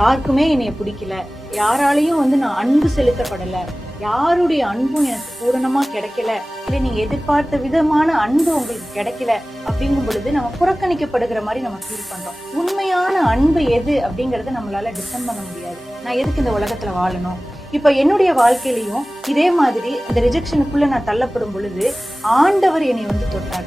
யாருக்குமே என்னைய பிடிக்கல. யாராலையும் வந்து நான் அன்பு செலுத்தப்படல. யாருடைய அன்பும் எனக்கு பூரணமா கிடைக்கல. இல்ல நீங்க எதிர்பார்த்த விதமான அன்பு உங்களுக்கு கிடைக்கல அப்படிங்கும் பொழுது நம்ம புறக்கணிக்கப்படுகிற மாதிரி நம்ம ஃபீல் பண்றோம். உண்மையான அன்பு எது அப்படிங்கறத நம்மளால டிசைன் பண்ண முடியாது. நான் எதுக்கு இந்த உலகத்துல வாழணும்? இப்ப என்னுடைய வாழ்க்கையிலையும் இதே மாதிரி இந்த ரிஜெக்ஷனுக்குள்ள நான் தள்ளப்படும் பொழுது ஆண்டவர் என்னை வந்து தொட்டார்.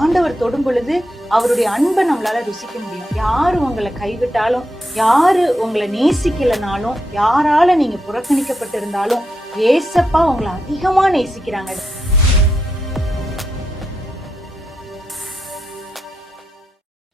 ஆண்டவர் தொடும் பொழுது அவருடைய அன்பை நம்மளால ருசிக்க முடியும். யாரு உங்களை கைவிட்டாலும் யாரு உங்களை நேசிக்கலனாலும் யாரால நீங்க புறக்கணிக்கப்பட்டிருந்தாலும் ஏசப்பா உங்களை அதிகமா நேசிக்கிறாங்க.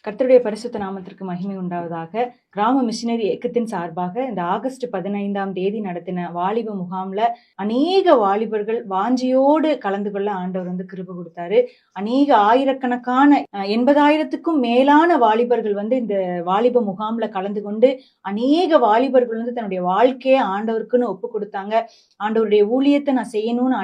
கர்த்தருடைய பரிசுத்த நாமத்திற்கு மகிமை உண்டாவதாக. கிராம மிஷினரி இயக்கத்தின் சார்பாக இந்த ஆகஸ்ட் பதினைந்தாம் தேதி நடத்தின வாலிப முகாம்ல அநேக வாலிபர்கள் வாஞ்சியோடு கலந்து கொள்ள ஆண்டவர் வந்து கிருப கொடுத்தாரு. அநேக ஆயிரக்கணக்கான எண்பதாயிரத்துக்கும் மேலான வாலிபர்கள் வந்து இந்த வாலிப முகாம்ல கலந்து கொண்டு அநேக வாலிபர்கள் வந்து தன்னுடைய வாழ்க்கையை ஆண்டவருக்குன்னு ஒப்பு கொடுத்தாங்க. ஆண்டவருடைய ஊழியத்தை நான் செய்யணும்னு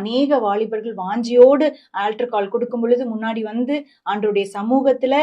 அநேக வாலிபர்கள் வாஞ்சியோடு ஆல்டர் கால் கொடுக்கும் பொழுது முன்னாடி வந்து ஆண்டவருடைய சமூகத்துல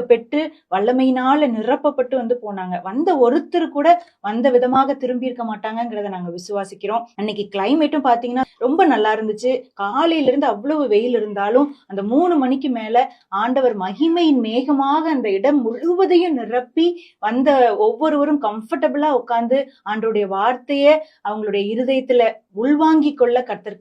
பெற்று வல்லமையினால நிரப்பப்பட்டு வந்து போனாங்க. வந்த ஒருத்தர் கூட வந்த விதமாக திரும்பி இருக்க மாட்டாங்கிறத நாங்க விசுவாசிக்கிறோம். அன்னைக்கு கிளைமேட்டும் பாத்தீங்கன்னா ரொம்ப நல்லா இருந்துச்சு. காலையில இருந்து அவ்வளவு வெயில் இருந்தாலும் அந்த மூணு மணிக்கு மேல ஆண்டவர் மகிமையின் மேகமாக அந்த இடம் முழுவதையும் நிரப்பி வந்த ஒவ்வொருவரும் கம்ஃபர்டபுளா உட்கார்ந்து ஆண்டவருடைய வார்த்தைய அவங்களுடைய இருதயத்துல உள்வாங்கி கொள்ள கர்த்தர்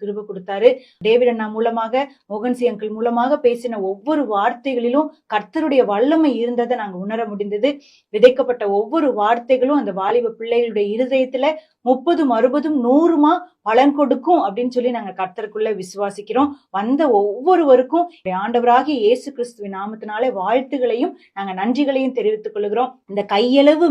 கிருப கொடுத்தாரு. டேவிட் அண்ணா மூலமாக மோகன்சி அங்கிள் மூலமாக பேசின ஒவ்வொரு வார்த்தைகளிலும் கர்த்தருடைய வல்லமை இருந்ததை நாங்க உணர முடிந்தது. விதைக்கப்பட்ட ஒவ்வொரு வார்த்தைகளும் அந்த வாலிப பிள்ளைகளுடைய இருதயத்துல முப்பதும் அறுபதும் நூறுமா பலன் கொடுக்கும் அப்படின்னு சொல்லி நாங்க கர்த்தருக்குள்ள விசுவாசிக்கிறோம். வந்த ஒவ்வொருவருக்கும் ஆண்டவராகிய இயேசு கிறிஸ்துவின் நாமத்தினாலே வாழ்த்துகளையும் நாங்க நன்றிகளையும் தெரிவித்துக் கொள்கிறோம். இந்த கையளவு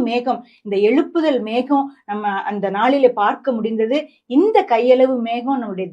மேகம் இந்த எழுப்புதல் மேகம் நம்ம அந்த நாளிலே பார்க்க முடிந்தது. இந்த கையளவு மேகம் நம்முடைய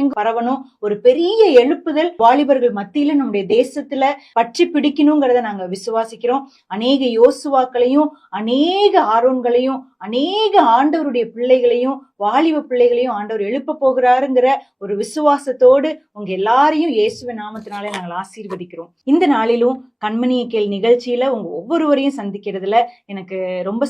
எங்கு பரவணும். ஒரு பெரிய எழுப்புதல் வாலிபர்கள் மத்தியில நம்முடைய தேசத்துல பற்றி பிடிக்கணுங்கிறத நாங்க விசுவாசிக்கிறோம். அநேக யோசுவாக்களையும் அநேக ஆர்வங்களையும் அநேக ஆண்டவருடைய பிள்ளைகளையும் வாலிப பிள்ளைகளையும் ஆண்டவர் எழுப்ப போகிறாருங்கிற ஒரு விசுவாசத்தோடு உங்க எல்லாரையும் இயேசுவின் நாமத்தினாலே நாங்கள் ஆசீர்வதிக்கிறோம். இந்த நாளிலும் கண்மணியை கேள் நிகழ்ச்சியில உங்க ஒவ்வொருவரையும் சந்திக்கிறதுல எனக்கு ரொம்ப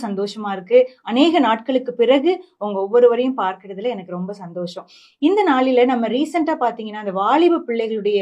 சந்தோஷமா இருக்கு. அநேக நாட்களுக்கு பிறகு உங்க ஒவ்வொருவரையும் பார்க்கறதுல எனக்கு ரொம்ப சந்தோஷம். இந்த நாளில நம்ம ரீசெண்டா பாத்தீங்கன்னா அந்த வாலிப பிள்ளைகளுடைய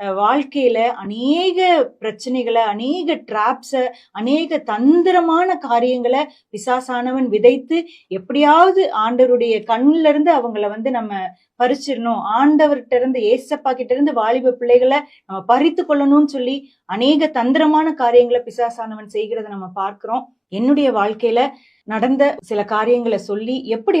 வாழ்க்கையில அநேக பிரச்சனைகளை அநேக டிராப்ஸ அநேக தந்திரமான காரியங்களை பிசாசானவன் விதைத்து எப்படியாவது ஆண்டவருடைய கண்ணுல இருந்து வந்து நம்ம பறிச்சிடணும். ஆண்டவர்கிட்ட இருந்து ஏசப்பா கிட்ட இருந்து வாலிப பிள்ளைகளை நம்ம பறித்து கொள்ளணும்னு சொல்லி அநேக தந்திரமான காரியங்களை பிசாசானவன் செய்கிறத நம்ம பார்க்கிறோம். என்னுடைய வாழ்க்கையில நடந்த சில காரியங்களை சொல்லி எப்படி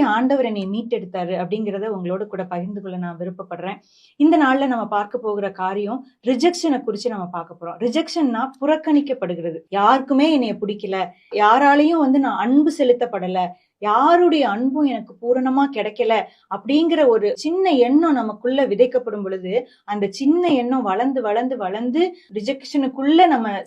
ஆண்டவர் என்னை மீட்டெடுத்தாரு அப்படிங்கிறத உங்களோட கூட பகிர்ந்து கொள்ள நான் விருப்பப்படுறேன். இந்த நாள்ல நம்ம பார்க்க போகிற காரியம் ரிஜெக்ஷனை குறிச்சு நம்ம பார்க்க போறோம். ரிஜெக்ஷன்னா புறக்கணிக்கப்படுகிறது. யாருக்குமே என்னைய பிடிக்கல. யாராலையும் வந்து நான் அன்பு செலுத்தப்படல. யாருடைய அன்பும் எனக்கு பூரணமா கிடைக்கல அப்படிங்கிற ஒரு சின்ன எண்ணம் நமக்குள்ள விதைக்கப்படும் பொழுது அந்த சின்ன எண்ணம் வளர்ந்து வளர்ந்து வளர்ந்து ரிஜெக்ஷனுக்குள்ள நம்ம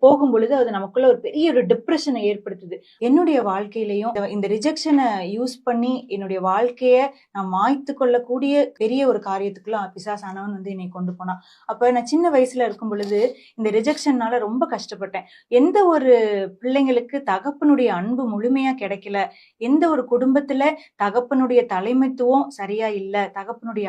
போகும் பொழுது அது நமக்குள்ள ஒரு பெரிய ஒரு டிப்ரெஷனை ஏற்படுத்துது. என்னுடைய வாழ்க்கையிலையும் இந்த- இந்த ரிஜெக்ஷனை யூஸ் பண்ணி என்னுடைய வாழ்க்கைய நான் மாய்த்து கொள்ளக்கூடிய பெரிய ஒரு காரியத்துக்குள்ள பிசாசானவன் வந்து என்னை கொண்டு போனான். அப்ப நான் சின்ன வயசுல இருக்கும் பொழுது இந்த ரிஜெக்ஷன்னால ரொம்ப கஷ்டப்பட்டேன். எந்த ஒரு பிள்ளைங்களுக்கு தகப்பனுடைய அன்பு முழுமையா கிடைக்கல. எந்த ஒரு குடும்பத்துல தகப்பனுடைய தலைமைத்துவம் சரியா இல்ல தகப்பனுடைய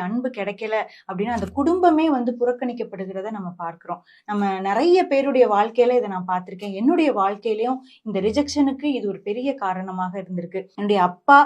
அன்பு கிடைக்கல அப்படின்னா அந்த குடும்பமே வந்து புறக்கணிக்கப்படுகிறத நம்ம பார்க்கிறோம். நம்ம நிறைய பேருடைய வாழ்க்கையில இதை நான் பார்த்திருக்கேன். என்னுடைய வாழ்க்கையிலையும் இந்த ரிஜெக்ஷனுக்கு இது ஒரு பெரிய காரணமாக இருந்திருக்கு. என்னுடைய அப்பா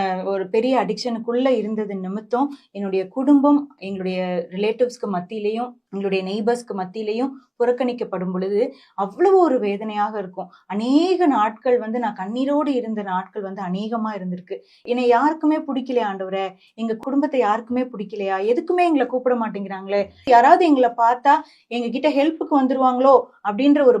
ஒரு பெரிய அடிக்ஷனுக்குள்ள இருந்தது நிமித்தம் என்னுடைய குடும்பம் எங்களுடைய ரிலேட்டிவ்ஸ்க்கு மத்தியிலையும் எங்களுடைய நெய்பர்ஸ்க்கு மத்தியிலையும் புறக்கணிக்கப்படும் பொழுது அவ்வளவு ஒரு வேதனையாக இருக்கும். அநேக நாட்கள் வந்து நான் கண்ணீரோடு இருந்த நாட்கள் வந்து அநேகமா இருந்திருக்கு. என்னை யாருக்குமே பிடிக்கலையா ஆண்டவரே. எங்க குடும்பத்தை யாருக்குமே பிடிக்கலையா? எதுக்குமே எங்களை கூப்பிட மாட்டேங்கிறாங்களே? யாராவது எங்களை பார்த்தா எங்க கிட்ட ஹெல்ப்புக்கு வந்துருவாங்களோ? அப்படின்ற ஒரு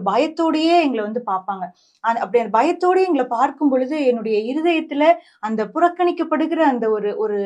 பயத்தோடயே எங்களை வந்து பார்ப்பாங்க. அப்படி அந்த பயத்தோடயே எங்களை பார்க்கும் பொழுது என்னுடைய இருதயத்துல அந்த புறக்கணிக்கப்படுகிற அந்த ஒரு ஒரு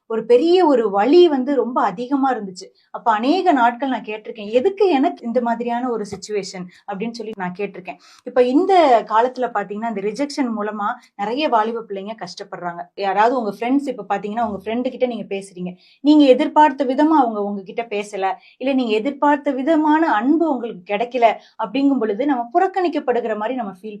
ஒரு பெரிய ஒரு வழி வந்து ரொம்ப அதிகமா இருந்துச்சு. அப்ப அநேக நாட்கள் நான் கேட்டிருக்கேன். எதுக்கு எனக்கு இந்த மாதிரியான ஒரு சுச்சுவேஷன் அப்படின்னு சொல்லி நான் கேட்டிருக்கேன். இப்ப இந்த காலத்துல பாத்தீங்கன்னா இந்த ரிஜெக்ஷன் மூலமா நிறைய வாலிப பிள்ளைங்க கஷ்டப்படுறாங்க. யாராவது உங்க ஃப்ரெண்ட்ஸ் இப்ப பாத்தீங்கன்னா உங்க ஃப்ரெண்டு கிட்ட நீங்க பேசுறீங்க. நீங்க எதிர்பார்த்த விதமா அவங்க உங்ககிட்ட பேசல. இல்ல நீங்க எதிர்பார்த்த விதமான அன்பு உங்களுக்கு கிடைக்கல அப்படிங்கும் பொழுது நம்ம புறக்கணிக்கப்படுகிற மாதிரி நம்ம ஃபீல்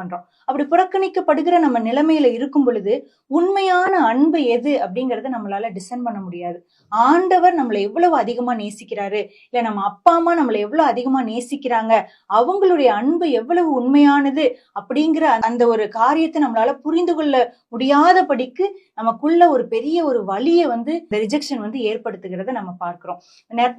பண்றோம். அப்படி புறக்கணிக்கப்படுகிற நம்ம நிலைமையில இருக்கும் பொழுது உண்மையான அன்பு எது அப்படிங்கறத நம்மளால டிசைன் பண்ண முடியாது. ஆண்டவர் நம்மளை எவ்வளவு அதிகமா நேசிக்கிறாரு? இல்ல நம்ம அப்பா அம்மா நம்மளை எவ்வளவு அதிகமா நேசிக்கிறாங்க? அவங்களுடைய அன்பு எவ்வளவு உண்மையானது? அப்படிங்கிற அந்த ஒரு காரியத்தை நம்மளால புரிந்து கொள்ள முடியாதபடிக்கு நமக்குள்ள ஒரு பெரிய ஒரு வழியை வந்து இந்த ரிஜெக்ஷன் வந்து ஏற்படுத்துகிறத நம்ம பார்க்கிறோம். நெ-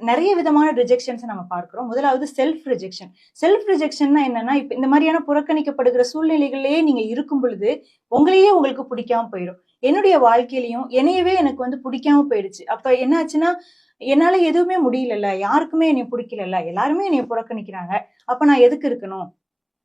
நிறைய விதமான ரிஜெக்ஷன்ஸ் நம்ம பார்க்கிறோம். முதலாவது செல்ஃப் ரிஜெக்ஷன் செல்ஃப் ரிஜெக்ஷன்னா என்னன்னா இப்ப இந்த மாதிரியான புறக்கணிக்கப்படுகிற சூழ்நிலைகளிலேயே நீங்க இருக்கும் பொழுது உங்களையே உங்களுக்கு பிடிக்காம போயிடும் என்னுடைய வாழ்க்கையிலையும் என்னையவே எனக்கு வந்து பிடிக்காம போயிடுச்சு. அப்ப என்ன ஆச்சுன்னா என்னால எதுவுமே முடியலல்ல. யாருக்குமே என்னை பிடிக்கலல்ல. எல்லாருமே என்னைய புறக்கணிக்கிறாங்க. அப்ப நான் எதுக்கு இருக்கணும்?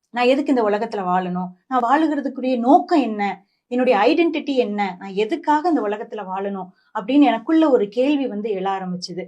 நான் எதுக்கு இந்த உலகத்துல வாழணும்? நான் வாழுகிறதுக்குரிய நோக்கம் என்ன? என்னுடைய ஐடென்டிட்டி என்ன? நான் எதுக்காக இந்த உலகத்துல வாழணும்? அப்படின்னு எனக்குள்ள ஒரு கேள்வி வந்து எழ ஆரம்பிச்சது.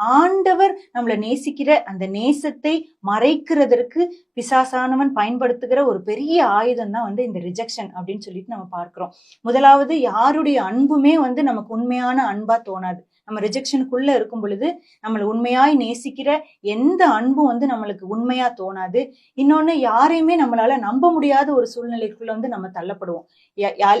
ஆண்டவர் நம்மளை நேசிக்கிற அந்த நேசத்தை மறைக்கிறதற்கு பிசாசானவன் பயன்படுத்துகிற ஒரு பெரிய ஆயுதம் தான் வந்து இந்த ரிஜெக்ஷன் அப்படின்னு சொல்லிட்டு நம்ம பார்க்கிறோம். முதலாவது யாருடைய அன்புமே வந்து நமக்கு உண்மையான அன்பா தோணாது. நம்ம ரிஜெக்ஷனுக்குள்ள இருக்கும் பொழுது நம்மளை உண்மையாய் நேசிக்கிற எந்த அன்பும் வந்து நம்மளுக்கு உண்மையா தோணாது. இன்னொன்னு யாரையுமே நம்மளால நம்ப முடியாத ஒரு சூழ்நிலைக்குள்ள வந்து நம்ம தள்ளப்படுவோம். யா- யா-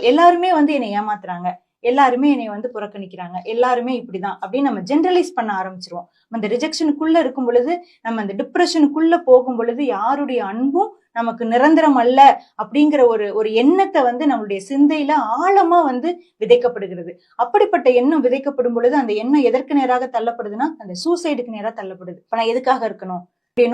எல்லாருமே வந்து என்னை ஏமாத்துறாங்க. எல்லாருமே என்னை வந்து புறக்கணிக்கிறாங்க. எல்லாருமே இப்படிதான் அப்படின்னு நம்ம ஜென்ரலைஸ் பண்ண ஆரம்பிச்சிருவோம். அந்த ரிஜெக்ஷனுக்குள்ள இருக்கும் பொழுது நம்ம அந்த டிப்ரெஷனுக்குள்ள போகும் பொழுது யாருடைய அன்பும் நமக்கு நிரந்தரம் அல்ல அப்படிங்கிற ஒரு ஒரு எண்ணத்தை வந்து நம்மளுடைய சிந்தையில ஆழமா வந்து விதைக்கப்படுகிறது. அப்படிப்பட்ட எண்ணம் விதைக்கப்படும் பொழுது அந்த எண்ணம் எதற்கு நேராக தள்ளப்படுதுன்னா அந்த சூசைடுக்கு நேராக தள்ளப்படுது. இப்ப நான் எதுக்காக இருக்கணும்? என்னுடைய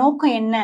நோக்கம் என்ன?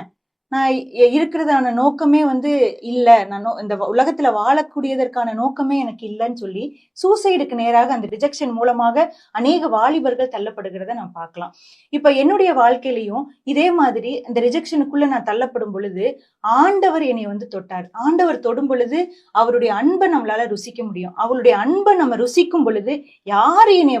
நான் இருக்கிறதான நோக்கமே வந்து இல்ல. நான் இந்த உலகத்துல வாழக்கூடியதற்கான நோக்கமே எனக்கு இல்லைன்னு சொல்லி சூசைடுக்கு நேராக அந்த ரிஜெக்ஷன் மூலமாக அநேக வாலிபர்கள் தள்ளப்படுகிறத நான் பார்க்கலாம். இப்ப என்னுடைய வாழ்க்கையிலையும் இதே மாதிரி இந்த ரிஜெக்ஷனுக்குள்ள நான் தள்ளப்படும் பொழுது ஆண்டவர் என்னை வந்து தொட்டார். ஆண்டவர் தொடும் பொழுது அவருடைய அன்பை நம்மளால ருசிக்க முடியும். அவருடைய அன்பை நம்ம ருசிக்கும் பொழுது யார் என்னைய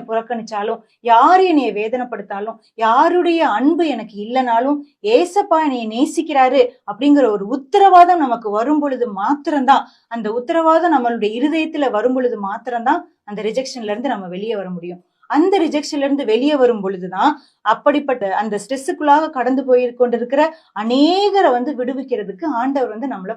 புறக்கணிச்சாலும் யார் என்னைய வேதனைப்படுத்தாலும் யாருடைய அன்பு எனக்கு இல்லைனாலும் ஏசப்பா என்னைய நேசிக்கிறாரு அப்படிங்கிற ஒரு உத்தரவாதம் நமக்கு வரும் பொழுது மாத்திரம்தான். அந்த உத்தரவாதம் நம்மளுடைய இருதயத்துல வரும் பொழுது மாத்திரம்தான் அந்த ரிஜெக்ஷன்ல இருந்து நம்ம வெளியே வர முடியும். அந்த ரிஜெக்ஷன்ல இருந்து வெளியே வரும் பொழுதுதான் அப்படிப்பட்ட அந்த ஸ்ட்ரெஸ்ஸுக்குள்ளாக கடந்து போய் கொண்டிருக்கிற அநேகரை வந்து விடுவிக்கிறதுக்கு ஆண்டவர் வந்து நம்மளை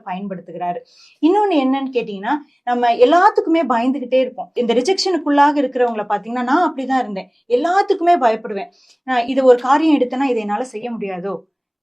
பயன்படுத்துகிறாரு. இன்னொன்னு என்னன்னு கேட்டீங்கன்னா நம்ம எல்லாத்துக்குமே பயந்துகிட்டே இருப்போம். இந்த ரிஜெக்ஷனுக்குள்ளாக இருக்கிறவங்கள பாத்தீங்கன்னா நான் அப்படிதான் இருந்தேன். எல்லாத்துக்குமே பயப்படுவேன். நான் இது ஒரு காரியம் எடுத்தேன்னா இதை என்னால செய்ய முடியாதோ?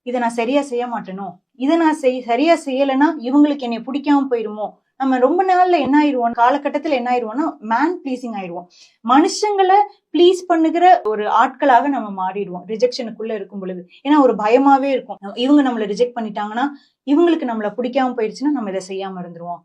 இதை நான் சரியா செய்ய மாட்டேனோ? இதை நான் செய் சரியா செய்யலைன்னா இவங்களுக்கு என்னை பிடிக்காம போயிருமோ? நம்ம ரொம்ப நாள்ல என்ன ஆயிருவோம்? காலகட்டத்துல என்ன ஆயிடுவோம்னா மேன் ப்ளீசிங் ஆயிடுவோம் மனுஷங்களை ப்ளீஸ் பண்ணுகிற ஒரு ஆட்களாக நம்ம மாறிடுவோம். ரிஜெக்ஷனுக்குள்ள இருக்கும் பொழுது. ஏன்னா ஒரு பயமாவே இருக்கும். இவங்க நம்மளை ரிஜெக்ட் பண்ணிட்டாங்கன்னா இவங்களுக்கு நம்மள பிடிக்காம போயிடுச்சுன்னா நம்ம இதை செய்யாம இருந்துருவோம்.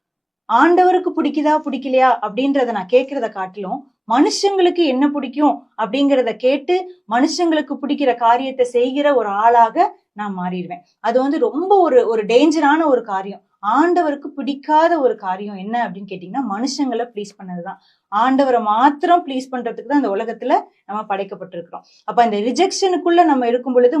ஆண்டவருக்கு பிடிக்குதா பிடிக்கலையா அப்படின்றத நான் கேட்கறத காட்டிலும் மனுஷங்களுக்கு என்ன பிடிக்கும் அப்படிங்கிறத கேட்டு மனுஷங்களுக்கு பிடிக்கிற காரியத்தை செய்கிற ஒரு ஆளாக நான் மாறிடுவேன். அது வந்து ரொம்ப ஒரு ஒரு டேஞ்சரான ஒரு காரியம். ஆண்டவருக்கு பிடிக்காத ஒரு காரியம் என்ன அப்படின்னு கேட்டீங்கன்னா மனுஷங்களை ப்ளீஸ் பண்ணதுதான். ஆண்டவரை மாத்திரம் ப்ளீஸ் பண்றதுக்கு தான் இந்த உலகத்துல நம்ம படைக்கப்பட்டிருக்கிறோம். அப்ப இந்த ரிஜெக்ஷனுக்குள்ள நம்ம இருக்கும் பொழுது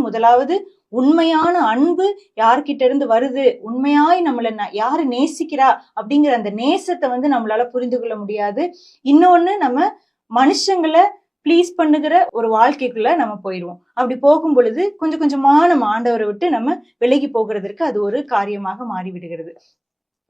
முதலாவது உண்மையான அன்பு யார்கிட்ட இருந்து வருது? உண்மையாய் நம்மளை ந- யாரு நேசிக்கிறா? அப்படிங்கிற அந்த நேசத்தை வந்து நம்மளால புரிந்து கொள்ள முடியாது. இன்னொன்னு நம்ம மனுஷங்களை ப்ளீஸ் பண்ணுகிற ஒரு வாழ்க்கைக்குள்ள நம்ம போயிடுவோம். அப்படி போகும் பொழுது கொஞ்சம் கொஞ்சமா நம்ம ஆண்டவரை விட்டு நம்ம விலகி போகிறதுக்கு அது ஒரு காரியமாக மாறி விடுகிறது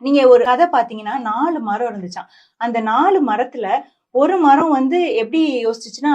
நீங்க ஒரு கதை பாத்தீங்கன்னா நாலு மரம் இருந்துச்சான் அந்த நாலு மரத்துல ஒரு மரம் வந்து எப்படி யோசிச்சுச்சுன்னா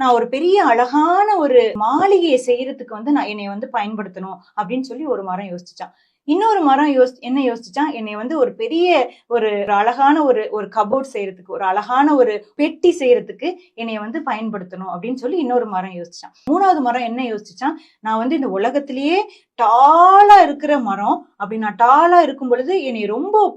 நான் ஒரு பெரிய அழகான ஒரு மாளிகையை செய்யறதுக்கு வந்து நான் என்னை வந்து பயன்படுத்தணும் அப்படின்னு சொல்லி ஒரு மரம் யோசிச்சான் இன்னொரு மரம் யோசி என்ன யோசிச்சான் என்னை வந்து ஒரு பெரிய ஒரு அழகான ஒரு ஒரு கபோர்ட் செய்யறதுக்கு ஒரு அழகான ஒரு பெட்டி செய்யறதுக்கு என்னை வந்து பயன்படுத்தணும் அப்படின்னு சொல்லி இன்னொரு மரம் யோசிச்சான். மூணாவது மரம் என்ன யோசிச்சான் நான் வந்து இந்த உலகத்திலேயே டாலா இருக்கிற மரம் அப்படி நான் டாலா இருக்கும் பொழுது என்னை ரொம்ப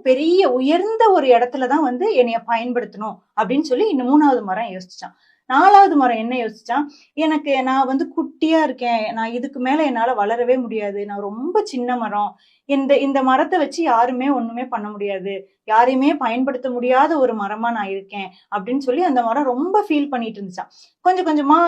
பெரிய உயர்ந்த ஒரு இடத்துல தான் வந்து என்னைய பயன்படுத்தணும் அப்படின்னு சொல்லி இந்த மூணாவது மரம் யோசிச்சான். நாலாவது மரம் என்ன யோசிச்சான்? எனக்கு நான் வந்து குட்டியா இருக்கேன். நான் இதுக்கு மேல என்னால வளரவே முடியாது. நான் ரொம்ப சின்ன மரம். இந்த இந்த மரத்தை வச்சு யாருமே ஒண்ணுமே பண்ண முடியாது. யாரையுமே பயன்படுத்த முடியாத ஒரு மரமா நான் இருக்கேன் அப்படின்னு சொல்லி அந்த மரம் ரொம்ப ஃபீல் பண்ணிட்டு இருந்துச்சான் கொஞ்சம் கொஞ்சமா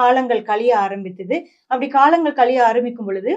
காலங்கள் கழிய ஆரம்பித்தது. அப்படி காலங்கள் கழிய ஆரம்பிக்கும் பொழுது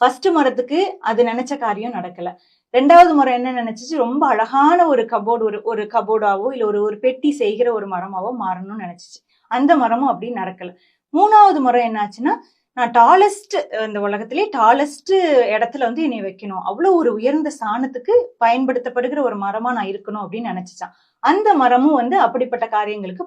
ஃபர்ஸ்ட் மரத்துக்கு அது நினைச்ச காரியம் நடக்கல. ரெண்டாவது மரம் என்ன நினைச்சிச்சு? ரொம்ப அழகான ஒரு கபோர்டு ஒரு ஒரு கபோர்டாவோ இல்லை ஒரு ஒரு பெட்டி செய்கிற ஒரு மரமாவோ மாறணும்னு நினைச்சிச்சு. அந்த மரமும் அப்படி நடக்கல. மூணாவது மரம் என்னாச்சுன்னா நான் டாலஸ்ட் இந்த உலகத்திலே டாலஸ்ட் இடத்துல வந்து என்னை வைக்கணும். அவ்வளோ ஒரு உயர்ந்த ஸ்தானத்துக்கு பயன்படுத்தப்படுகிற ஒரு மரமா நான் இருக்கணும் அப்படின்னு நினைச்சிச்சான். அந்த மரமும் வந்து அப்படிப்பட்ட காரியங்களுக்கு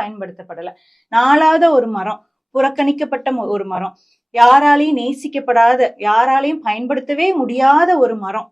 பயன்படுத்தப்படல. நாலாவது ஒரு மரம் புறக்கணிக்கப்பட்ட ஒரு மரம். யாராலையும் நேசிக்கப்படாத யாராலையும் பயன்படுத்தவே முடியாத ஒரு மரம்.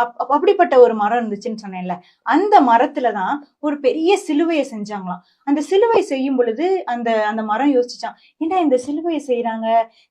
அப் அப்படிப்பட்ட ஒரு மரம் இருந்துச்சுன்னு சொன்னேன்ல. அந்த மரத்துலதான் ஒரு பெரிய சிலுவையை செஞ்சாங்களாம். அந்த சிலுவை செய்யும் பொழுது அந்த அந்த மரம் யோசிச்சான் ஏன்னா இந்த சிலுவையை செய்யறாங்க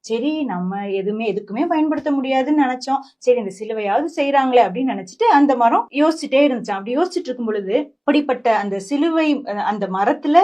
சரி நம்ம எதுவுமே எதுக்குமே பயன்படுத்த முடியாதுன்னு நினைச்சோம். சரி இந்த சிலுவையாவது செய்யறாங்களே அப்படின்னு நினைச்சிட்டு அந்த மரம் யோசிச்சுட்டே இருந்துச்சான் அப்படி யோசிச்சுட்டு இருக்கும் பொழுது அப்படிப்பட்ட அந்த சிலுவை அந்த மரத்துல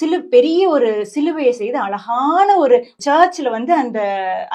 சிலு பெரிய ஒரு சிலுவையை செய்து அழகான ஒரு சர்ச்சில் வந்து அந்த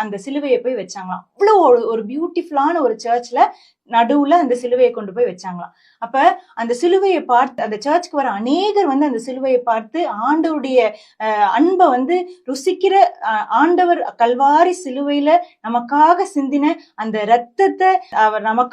அந்த சிலுவையை போய் வச்சாங்களாம். அவ்வளோ ஒரு ஒரு பியூட்டிஃபுல்லான ஒரு சர்ச்சில் நடுவுல அந்த சிலுவையை கொண்டு போய் வச்சாங்களாம். அப்ப அந்த சிலுவையை பார்த்து அந்த சர்ச்சுக்கு வர அநேகர் வந்து அந்த சிலுவையை பார்த்து ஆண்டவருடைய அஹ், அன்பை வந்து ருசிக்கிற அஹ், ஆண்டவர் கல்வாரி சிலுவையில நமக்காக சிந்தின அந்த ரத்தத்தை அவர் நமக்காக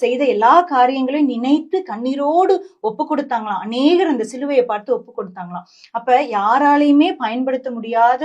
செய்த எல்லா காரியங்களையும் நினைத்து கண்ணீரோடு ஒப்பு கொடுத்தாங்களாம். அநேகர் அந்த சிலுவையை பார்த்து ஒப்பு கொடுத்தாங்களாம். அப்ப யாராலையுமே பயன்படுத்த முடியாத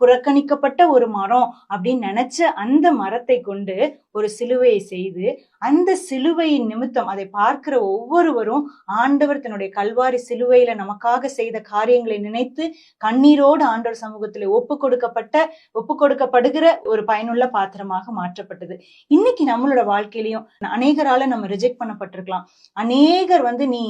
புறக்கணிக்கப்பட்ட ஒரு மரம் அப்படின்னு நினைச்ச அந்த மரத்தை கொண்டு ஒரு சிலுவையை செய்து அந்த சிலுவையின் நிமித்தம் அதை பார்க்கிற ஒவ்வொருவரும் ஆண்டவர் தன்னுடைய கல்வாரி சிலுவையில நமக்காக செய்த காரியங்களை நினைத்து கண்ணீரோடு ஆண்டவர் சமூகத்திலே ஒப்பு கொடுக்கப்பட்ட ஒப்பு கொடுக்கப்படுகிற ஒரு பயனுள்ள பாத்திரமாக மாற்றப்பட்டது. இன்னைக்கு நம்மளோட வாழ்க்கையிலையும் அநேகரால நம்ம ரிஜெக்ட் பண்ணப்பட்டிருக்கலாம். அநேகர் வந்து நீ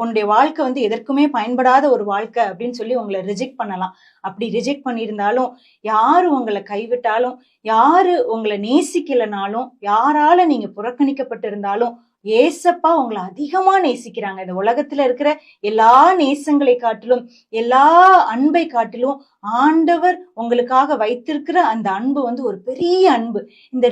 உன்னுடைய வாழ்க்கை வந்து எதற்குமே பயன்படாத ஒரு வாழ்க்கை அப்படின்னு சொல்லி உங்களை ரிஜெக்ட் பண்ணலாம். அப்படி ரிஜெக்ட் பண்ணியிருந்தாலும் யாரு உங்களை கைவிட்டாலும் யாரு உங்களை நேசிக்கலனாலும் யாரால நீங்க புறக்கணிக்கப்பட்ட புறக்கணிக்கப்பட்டிருந்தாலும் ஏசப்பா உங்களை அதிகமா நேசிக்கிறாங்க. இந்த உலகத்துல இருக்கிற எல்லா நேசங்களை காட்டிலும் எல்லா அன்பை காட்டிலும் ஆண்டவர் உங்களுக்காக வைத்திருக்கிற அந்த அன்பு வந்து ஒரு பெரிய அன்பு. இந்த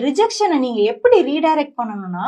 ரிஜெக்ஷனை நீங்க எப்படி ரீடைரக்ட் பண்ணணும்னா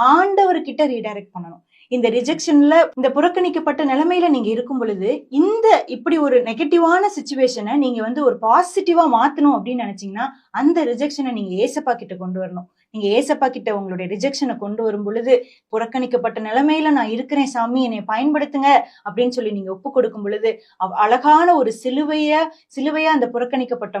ஆண்டவர்கிட்ட ரீடைரக்ட் பண்ணணும். இந்த ரிஜெக்ஷன்ல இந்த புறக்கணிக்கப்பட்ட நிலைமையில நீங்க இருக்கும் பொழுது இந்த இப்படி ஒரு நெகட்டிவான சுச்சுவேஷனை நீங்க வந்து ஒரு பாசிட்டிவா மாத்தணும் அப்படின்னு நினைச்சீங்கன்னா அந்த ரிஜெக்ஷனை நீங்க ஏசப்பா கிட்ட கொண்டு வரணும். நீங்க ஏசப்பா கிட்ட உங்களுடைய ரிஜெக்ஷனை கொண்டு வரும் பொழுது புறக்கணிக்கப்பட்ட நிலைமையில நான் இருக்கிறேன் சாமி என்னை பயன்படுத்துங்க அப்படின்னு சொல்லி நீங்க ஒப்பு கொடுக்கும் பொழுது அவ்- அழகான ஒரு சிலுவைய சிலுவையா அந்த புறக்கணிக்கப்பட்ட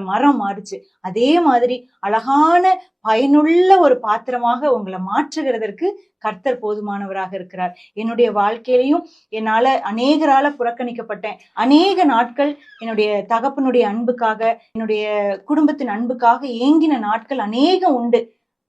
மரம் மாறுச்சு. அதே மாதிரி அழகான பயனுள்ள ஒரு பாத்திரமாக உங்களை மாற்றுகிறதற்கு கர்த்தர் போதுமானவராக இருக்கிறார். என்னுடைய வாழ்க்கையிலையும் என்னால அநேகரால புறக்கணிக்கப்பட்டேன். அநேக நாட்கள் என்னுடைய தகப்பனுடைய அன்புக்காக என்னுடைய குடும்பத்தின் அன்புக்காக ஏங்கின நாட்கள் அநேகம் உண்டு.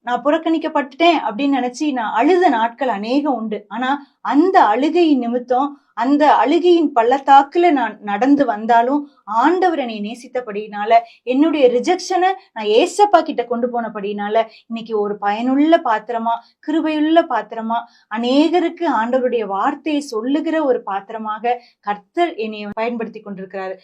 நான் புறக்கணிக்கப்பட்டுட்டேன் அப்படின்னு நினைச்சு நான் அழுத நாட்கள் அநேகம் உண்டு. ஆனா அந்த அழுகை நிமித்தம் அந்த அழுகையின் பள்ளத்தாக்குல நான் நடந்து வந்தாலும் ஆண்டவர் என்னை நேசித்தபடினால என்னுடைய ரிஜெக்ஷனை நான் ஏசப்பா கிட்ட கொண்டு போனபடினால இன்னைக்கு ஒரு பயனுள்ள பாத்திரமா கிருபையுள்ள பாத்திரமா அநேகருக்கு ஆண்டவருடைய வார்த்தையை சொல்லுகிற ஒரு பாத்திரமாக கர்த்தர் என்னை பயன்படுத்தி கொண்டிருக்கிறாரு.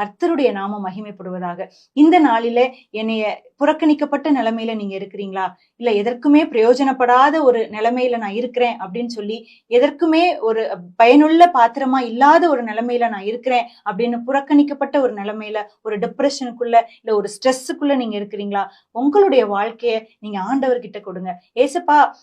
கர்த்தருடைய நாமம் மகிமைப்படுவதாக. இந்த நாளில என்னைய புறக்கணிக்கப்பட்ட நிலைமையில நீங்க இருக்கிறீங்களா? இல்ல எதற்குமே பிரயோஜனப்படாத ஒரு நிலைமையில நான் இருக்கிறேன் அப்படின்னு சொல்லி எதற்குமே ஒரு பயனுள்ள பாத்திரம் இல்லாத ஒரு நிலைமையில நான் இருக்கிறேன் அப்படின்னு புறக்கணிக்கப்பட்ட ஒரு நிலைமையில ஒரு டிப்ரெஷனுக்குள்ள இல்ல ஒரு ஸ்ட்ரெஸ்ஸுக்குள்ள நீங்க இருக்கிறீங்களா? உங்களுடைய வாழ்க்கைய நீங்க ஆண்டவர்கிட்ட கொடுங்க. ஏசப்பா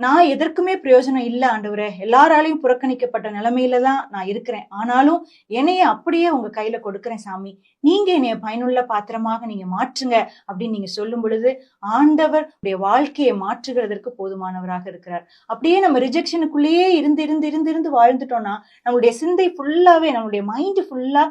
நான் எதற்குமே பிரயோஜனம் இல்ல ஆண்டவரே. எல்லாராலையும் புறக்கணிக்கப்பட்ட நிலைமையில தான் நான் இருக்கிறேன். ஆனாலும் என்னைய அப்படியே உங்க கையில கொடுக்குறேன் சாமி. நீங்க என்னைய பயனுள்ள பாத்திரமாக நீங்க மாற்றுங்க அப்படின்னு நீங்க சொல்லும் பொழுது ஆண்டவர் உடைய வாழ்க்கையை மாற்றுகிறதற்கு போதுமானவராக இருக்கிறார். அப்படியே நம்ம ரிஜெக்ஷனுக்குள்ளேயே இருந்து இருந்து இருந்து இருந்து வாழ்ந்துட்டோம்னா நம்மளுடைய சிந்தை ஃபுல்லாவே நம்மளுடைய மைண்ட் ஃபுல்லா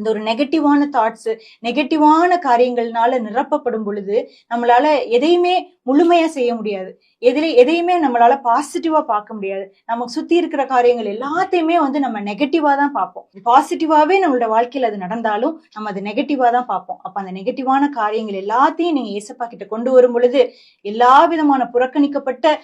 அந்த ஒரு நெகட்டிவான தாட்ஸ் நெகட்டிவான காரியங்கள்னால நிரப்பப்படும் பொழுது நம்மளால எதையுமே முழுமையா செய்ய முடியாது. எதில எதையுமே நம்மளால பாசிட்டிவா பார்க்க முடியாது. நமக்கு சுத்தி இருக்கிற காரியங்கள் எல்லாத்தையுமே வந்து நம்ம நெகட்டிவா தான் பார்ப்போம். பாசிட்டிவாவே நம்மளோட வாழ்க்கையில அது நடந்தாலும் நம்ம அது நெகட்டிவா தான் பார்ப்போம். அப்ப அந்த நெகட்டிவான காரியங்கள் எல்லாத்தையும் நீங்க ஏசப்பா கிட்ட கொண்டு வரும் பொழுது எல்லா விதமான புறக்கணிக்கப்பட்ட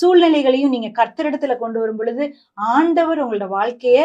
சூழ்நிலைகளையும் நீங்க கர்த்தரிடத்துல கொண்டு வரும் பொழுது ஆண்டவர் உங்களோட வாழ்க்கைய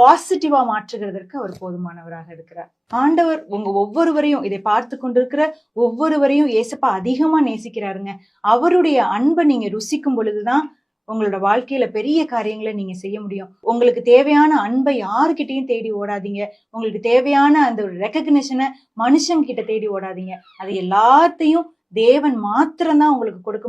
பாசிட்டிவா மாற்றுகிறதற்கு அவர் போதுமானவராக இருக்கிறார். ஆண்டவர் உங்க ஒவ்வொருவரையும் இதை பார்த்து கொண்டிருக்கிற ஒவ்வொருவரையும் ஏசப்பா அதிகமா நேசிக்கிறாருங்க. அவருடைய அன்பை நீங்க ருசிக்கும் பொழுதுதான் உங்களோட வாழ்க்கையில பெரிய காரியங்களை நீங்க செய்ய முடியும். உங்களுக்கு தேவையான அன்பை யாருக்கிட்டையும் தேடி ஓடாதீங்க. உங்களுக்கு தேவையான அந்த ஒரு ரெக்கக்னேஷனை மனுஷங்க கிட்ட தேடி ஓடாதீங்க. அது எல்லாத்தையும் தேவன் மாத்திரம்தான் உங்களுக்கு கொடுக்க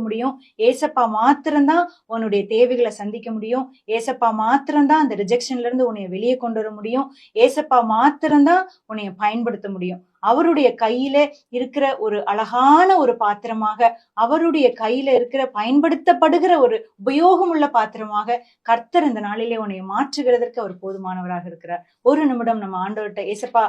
முடியும். ஏசப்பா மாத்திரம்தான் உன்னுடைய தேவைகளை சந்திக்க முடியும். ஏசப்பா மாத்திரம்தான் அந்த ரிஜெக்ஷன்ல இருந்து உன்னைய வெளியே கொண்டு வர முடியும். ஏசப்பா மாத்திரம்தான் உன்னைய பயன்படுத்த முடியும். அவருடைய கையில இருக்கிற ஒரு அழகான ஒரு பாத்திரமாக அவருடைய கையில இருக்கிற பயன்படுத்தப்படுகிற ஒரு உபயோகமுள்ள பாத்திரமாக கர்த்தர் இந்த நாளிலே உன்னை மாற்றுகிறதற்கு அவர் போதுமானவராக இருக்கிறார். ஒரு நிமிடம் நம்ம ஆண்டவர்கிட்ட ஏசப்பா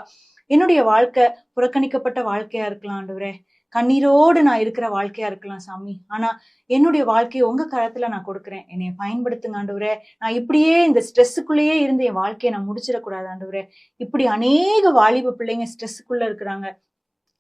என்னுடைய வாழ்க்கை புறக்கணிக்கப்பட்ட வாழ்க்கையா இருக்கலாம் ஆண்டவரே. கண்ணீரோடு நான் இருக்கிற வாழ்க்கையா இருக்கலாம் சாமி. ஆனா என்னுடைய வாழ்க்கையை உங்க கரத்துல நான் கொடுக்குறேன். என்னை பயன்படுத்துங்க ஆண்டவரே. நான் இப்படியே இந்த ஸ்ட்ரெஸ்ஸுக்குள்ளேயே இருந்து என் வாழ்க்கையை நான் முடிச்சிடக்கூடாது ஆண்டவரே. இப்படி அநேக வாலிப பிள்ளைங்க ஸ்ட்ரெஸ்ஸுக்குள்ள இருக்கிறாங்க.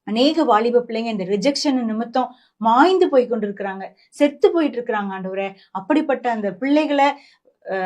அநேக வாலிப பிள்ளைங்க இந்த ரிஜெக்ஷன் நிமித்தம் மாய்ந்து போய் கொண்டிருக்கிறாங்க. செத்து போயிட்டு இருக்கிறாங்க ஆண்டவரே. அப்படிப்பட்ட அந்த பிள்ளைகளை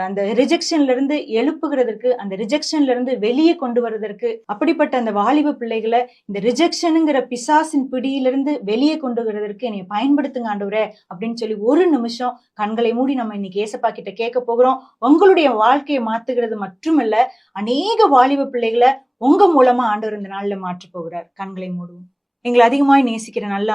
அந்த ரிஜெக்ஷன்ல இருந்து எழுப்புகிறதற்கு அந்த ரிஜெக்ஷன்ல இருந்து வெளியே கொண்டு வர்றதற்கு அப்படிப்பட்ட அந்த வாலிப பிள்ளைகளை இந்த ரிஜெக்ஷனுங்கிற பிசாசின் பிடியிலிருந்து வெளியே கொண்டு வரதற்கு என்னை பயன்படுத்துங்க ஆண்டவரே அப்படின்னு சொல்லி ஒரு நிமிஷம் கண்களை மூடி நம்ம இன்னைக்கு ஏசப்பா கிட்ட கேட்க போகிறோம். உங்களுடைய வாழ்க்கையை மாத்துகிறது மட்டுமல்ல அநேக வாலிப பிள்ளைகளை உங்க மூலமா ஆண்டவர் இந்த நாள்ல மாற்றி போகிறார். கண்களை மூடுவோம். எங்களை அதிகமாய் நேசிக்கிற நல்ல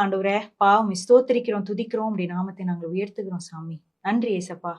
ஆண்டவரே பாவம் ஸ்தோத்திரிக்கிறோம் துதிக்கிறோம் அப்படி நாமத்தை நாங்கள் உயர்த்துகிறோம் சாமி. நன்றி ஏசப்பா.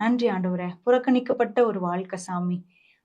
நன்றி ஆண்டவரே. புறக்கணிக்கப்பட்ட ஒரு வாழ்க்கை சாமி.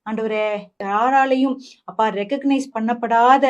ஆண்டவரே யாராலையும் அப்பா ரெக்கக்னைஸ் பண்ணப்படாத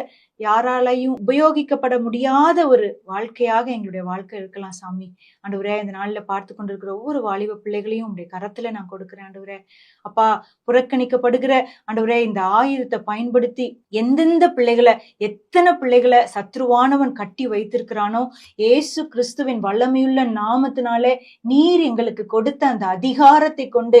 யாராலையும் உபயோகிக்கப்பட முடியாத ஒரு வாழ்க்கையாக எங்களுடைய வாழ்க்கை இருக்கலாம் சாமி. ஆண்டவரே இந்த நாள்ல பார்த்து கொண்டிருக்கிற ஒவ்வொரு வாலிப பிள்ளைகளையும் உடைய கரத்துல நான் கொடுக்கிறேன் ஆண்டவரே. அப்பா புறக்கணிக்கப்படுகிற ஆண்டவரே இந்த ஆயுதத்தை பயன்படுத்தி எந்தெந்த பிள்ளைகளை எத்தனை பிள்ளைகளை சத்ருவானவன் கட்டி வைத்திருக்கிறானோ ஏசு கிறிஸ்துவின் வல்லமையுள்ள நாமத்தினாலே நீர் எங்களுக்கு கொடுத்த அந்த அதிகாரத்தை கொண்டு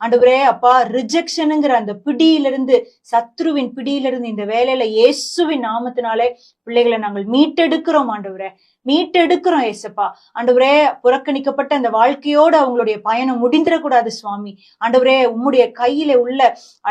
ஆண்டவரே அப்பா ரிஜெக்ஷனுங்கிற அந்த பிடியிலிருந்து சத்ருவின் பிடியிலிருந்து இந்த வேலையில இயேசுவின் நாமத்தினாலே பிள்ளைகளை நாங்கள் மீட்டெடுக்கிறோம் ஆண்டவரே. மீட்டெடுக்கிறோம் ஏசப்பா. ஆண்டவரே புறக்கணிக்கப்பட்ட அந்த வாழ்க்கையோடு அவங்களுடைய பயணம் முடிந்திடக்கூடாது சுவாமி. ஆண்டவரே உம்முடைய கையில உள்ள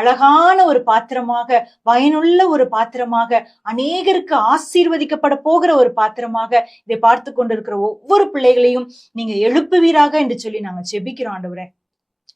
அழகான ஒரு பாத்திரமாக பயனுள்ள ஒரு பாத்திரமாக அநேகருக்கு ஆசீர்வதிக்கப்பட போகிற ஒரு பாத்திரமாக இதை பார்த்து கொண்டிருக்கிற ஒவ்வொரு பிள்ளைகளையும் நீங்க எழுப்புவீராக என்று சொல்லி நாங்க செபிக்கிறோம் ஆண்டவரே.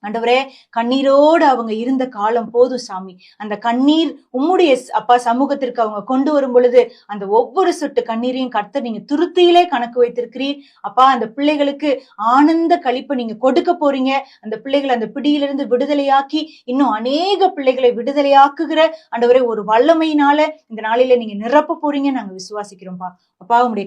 ஆண்டவரே கண்ணீரோடு அவங்க இருந்த காலம் போதும் சாமி. அந்த கண்ணீர் உம்முடைய அப்பா சமூகத்திற்கு அவங்க கொண்டு வரும் பொழுது அந்த ஒவ்வொரு சொட்டு கண்ணீரையும் கர்த்தர் நீங்க துருத்தியிலே கணக்கு வைத்திருக்கிறீர். அப்பா அந்த பிள்ளைகளுக்கு ஆனந்த கழிப்பை நீங்க கொடுக்க போறீங்க. அந்த பிள்ளைகளை அந்த பிடியிலிருந்து விடுதலையாக்கி இன்னும் அநேக பிள்ளைகளை விடுதலையாக்குகிற ஆண்டவரே ஒரு வல்லமையினால இந்த நாளில நீங்க நிரப்ப போறீங்க நாங்க விசுவாசிக்கிறோம்ப்பா. அப்பா உங்களுடைய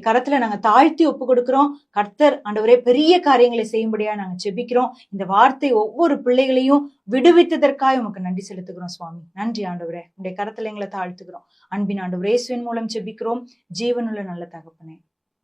கரத்துல நாங்க தாழ்த்தி ஒப்பு கொடுக்கிறோம் கர்த்தர் ஆண்டவரே பெரிய காரியங்களை செய்யும்படியா நாங்க செபிக்கிறோம் இந்த வார்த்தை ஒவ்வொரு பிள்ளைகளையும் விடுவித்ததற்காக உமக்கு நன்றி செலுத்துகிறோம் சுவாமி. நன்றி ஆண்டவரே. உங்களுடைய கரத்துல எங்களை தாழ்த்துக்கிறோம் அன்பின் ஆண்டவரேசுவின் மூலம் செபிக்கிறோம் ஜீவனுள்ள நல்ல தகப்பனே.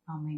ஆமே